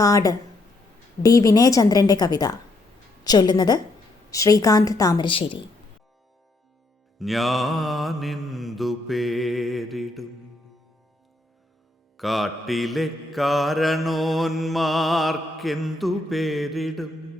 കാട്. ഡി. വിനയചന്ദ്രന്റെ കവിത. ചൊല്ലുന്നത് ശ്രീകാന്ത് താമരശ്ശേരി. ഞാനെന്തു പേരിടും? കാട്ടിലെ കാരണോന്മാർക്കെന്തു പേരിടും?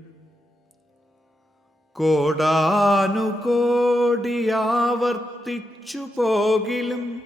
കോടാനുകോടിയാവർത്തിച്ചു പോകിലും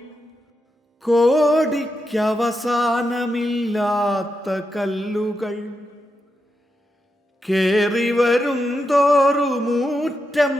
കോടിക്കവസാനമില്ലാത്ത കല്ലുകൾ കേറി വരും തോറുമൂറ്റം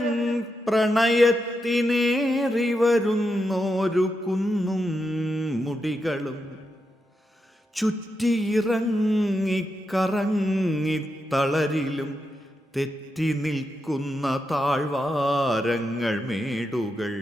പ്രണയത്തിനേറി വരുന്നോരു കുന്നും മുടികളും ചുറ്റിയിറങ്ങിക്കറങ്ങിത്തളരിലും തെറ്റി നിൽക്കുന്ന താഴ്വാരങ്ങൾ മേടുകൾ.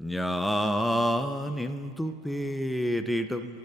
ഞാനെന്തു പേരിടും?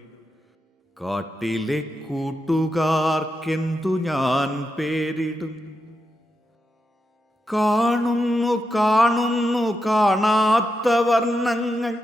കാട്ടിലെ കൂട്ടുകാർക്കെന്തു ഞാൻ പേരിടും? കാണുന്നു കാണുന്നു കാണാത്ത വർണങ്ങൾ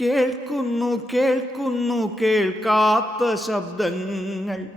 കേൾക്കുന്നു കേൾക്കുന്നു കേൾക്കാത്ത ശബ്ദങ്ങൾ.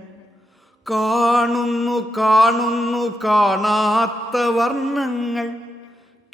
കാണുന്നു കാണുന്നു കാണാത്ത വർണങ്ങൾ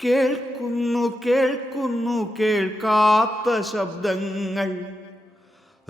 കേൾക്കുന്നു കേൾക്കുന്നു കേൾക്കാത്ത ശബ്ദങ്ങൾ.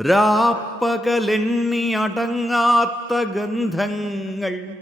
രാപ്പകലെണ്ണി അടങ്ങാത്ത ഗന്ധങ്ങൾ.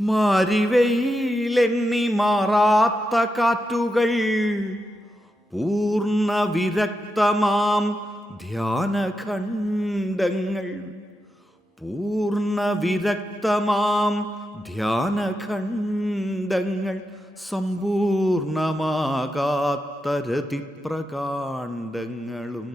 മാരിവെയിലെണ്ണി മാറാത്ത കാറ്റുകൾ. പൂർണ വിരക്തമാം ധ്യാനഖണ്ഡങ്ങൾ. പൂർണ വിരക്തമാം ധ്യാനഖണ്ഡങ്ങൾ. സമ്പൂർണമാകാത്ത രതിപ്രകാണ്ഡങ്ങളും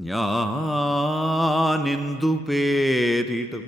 ഞാനെന്തു പേരിടും?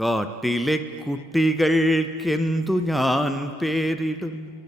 കാട്ടിലെ കുട്ടികൾക്കെന്തു ഞാൻ പേരിടും?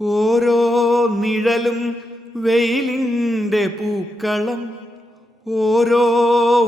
ഓരോ നിഴലും വെയിലിന്റെ പൂക്കളം ഓരോ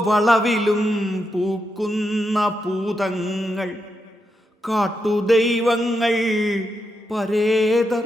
വളവിലും പൂക്കുന്ന പൂതങ്ങൾ കാട്ടുദൈവങ്ങൾ പരേതർ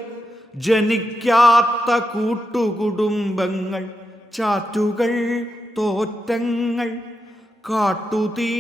ജനിക്കാത്ത കൂട്ടുകുടുംബങ്ങൾ ചാറ്റുകൾ തോറ്റങ്ങൾ കാട്ടുതീ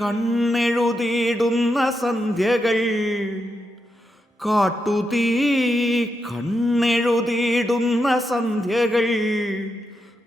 കണ്ണെഴുതിയിടുന്ന സന്ധ്യകൾ കാട്ടുതീ കണ്ണെഴുതിയിടുന്ന സന്ധ്യകൾ.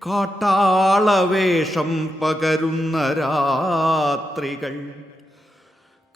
കാട്ടാളവേഷം പകരുന്ന രാത്രികൾ.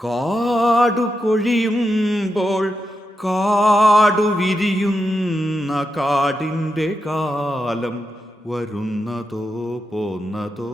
കാടു കൊഴിയുമ്പോൾ കാടു വിരിയുന്ന കാടിന്റെ കാലം വരുന്നതോ പോന്നതോ.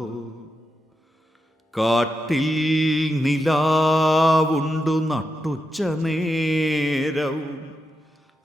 കാട്ടിൽ നിലാവുണ്ടു നട്ടുച്ച നേരവും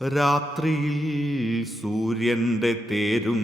രാത്രിയിൽ സൂര്യന്റെ തേരും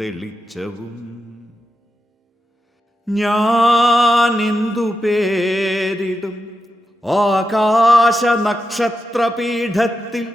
തെളിച്ചവും. ഞാനിന്തു പേരിടും? ആകാശ നക്ഷത്രപീഠത്തിൽ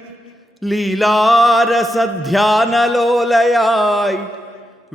ലീലാരസധ്യാനലോലയായി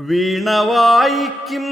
വീണവായിക്കും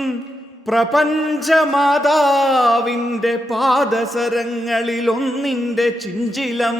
പ്രപഞ്ചമാതാവിന്റെ പാദസരങ്ങളിലൊന്നിന്റെ ചിഞ്ചിലം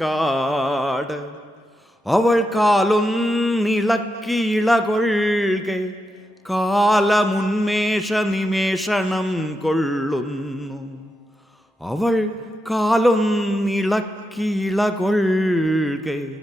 കാട്. അവൾ കാലൊന്നിളക്കിയിളകൊള്ളുകെ കാലമുന്മേഷ നിമേഷണം കൊള്ളുന്നു. അവൾ കാലൊന്നിളക്കിയിളകൊള്ളുകെ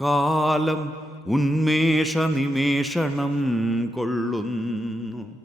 കാലം ഉന്മേഷ നിമേഷണം കൊള്ളുന്നു.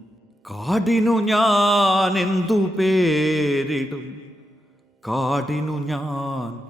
കാടിനു ഞാൻ എന്തു പേരിടും? കാടിനു ഞാൻ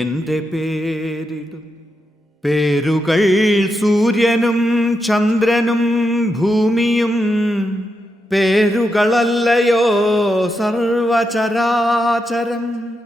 എന്റെ പേരിടും. പേരുകൾ സൂര്യനും ചന്ദ്രനും ഭൂമിയും പേരുകളല്ലയോ സർവചരാചരം?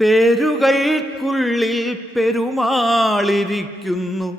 പേരുകൾക്കുള്ളിൽ പെരുമാളിരിക്കുന്നു.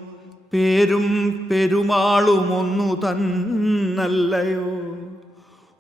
പേരും പെരുമാളുമൊന്നു തന്നല്ലയോ?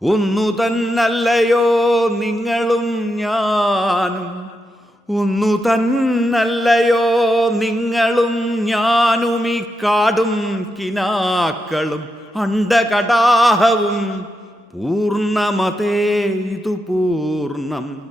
ഒന്നു തന്നല്ലയോ നിങ്ങളും ഞാനും? ഒന്നു തന്നല്ലയോ നിങ്ങളും ഞാനും ഈ കാടും കിനാക്കളും അണ്ടകടാഹവും. പൂർണമതേ ഇതു പൂർണം.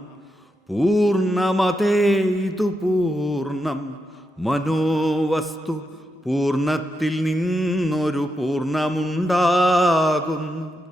പൂർണമതേ ഇതു പൂർണം. മനോവസ്തു പൂർണത്തിൽ നിന്നൊരു പൂർണമുണ്ടാകുന്നു.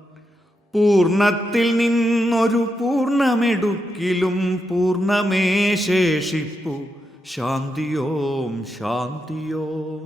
പൂർണത്തിൽ നിന്നൊരു പൂർണമെടുക്കിലും പൂർണമേ ശേഷിപ്പു. ശാന്തിയോം ശാന്തിയോം.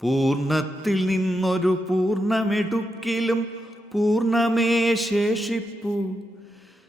പൂർണത്തിൽ നിന്നൊരു പൂർണമെടുക്കിലും പൂർണമേ ശേഷിപ്പു.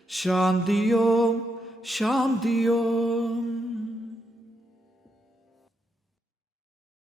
ശാന്തിയോം ശാന്തിയോം.